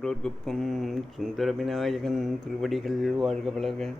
குப்பம் சுந்தர விநாயகன் திருவடிகள் வாழ்க வளர்க.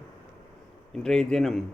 இன்றைய தினம்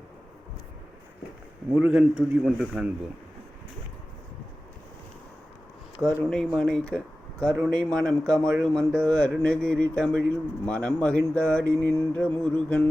முருகன் துதி ஒன்று காண்போம். கருணை மனைக்க க கருணை மனம் கமழும் அந்த அருணகிரி தமிழில் மனம் மகிழ்ந்தாடி நின்ற முருகன்.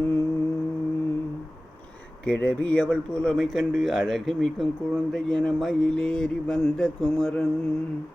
கிழவி அவள் புலமை கண்டு அழகு மிகும் குழந்தை என மயிலேறி வந்த குமரன்.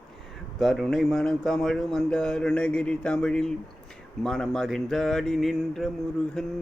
கருணை மனம் கமழு அந்த அருணகிரி தமிழில் மனம் மகிழ்ந்தாடி நின்ற முருகன்.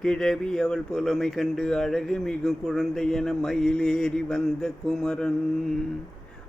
கிழவி அவள் புலமை கண்டு அழகு மிகும் குழந்தை என மயிலேறி வந்த குமரன்.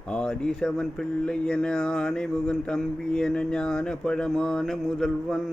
ஆதிசவன் பிள்ளை என ஆனைமுகன் தம்பி என ஞான பழமான முதல்வன்.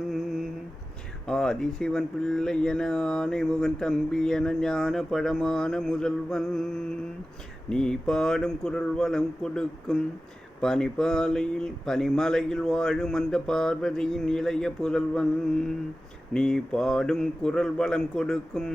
ஆதிசிவன் பிள்ளை என ஆனைமுகன் தம்பி என ஞான பழமான முதல்வன். நீ பாடும் குரல் வளம் கொடுக்கும் பனிப்பாலையில் பனிமலையில் வாழும் அந்த பார்வதியின் இளைய புதல்வன் நீ பாடும் குரல் வளம் கொடுக்கும்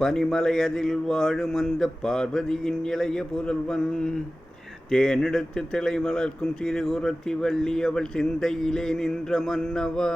பனிமலை அதில் வாழும் அந்த பார்வதியின் இளைய புதல்வன். தேனெடுத்து திளை வளர்க்கும் திருகுரத்தி வள்ளி அவள் சிந்தையிலே நின்ற மன்னவா.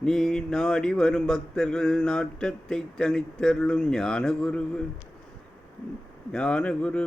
நீ நாடி வரும் பக்தர்கள் நாட்டத்தை தனித்தருளும் ஞானகுரு ஞானகுரு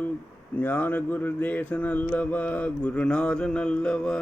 ஞானகுரு தேசன் அல்லவா குருநாதன் அல்லவா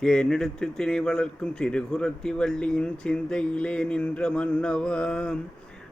தேனெடுத்து திணை வளர்க்கும் திருகுரத்தி வள்ளியின் சிந்தையிலே நின்ற மன்னவா.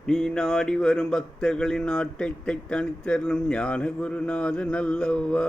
நீ நாடி வரும் பக்தர்களின் ஆட்டத்தை தனித்தருளும் ஞான குருநாதன் அல்லவா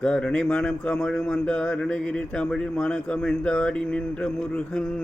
கருணை மனம் கமழும் அந்த அருணகிரி தமிழில் மனக்கமிழ்ந்தாடி நின்ற முருகன்.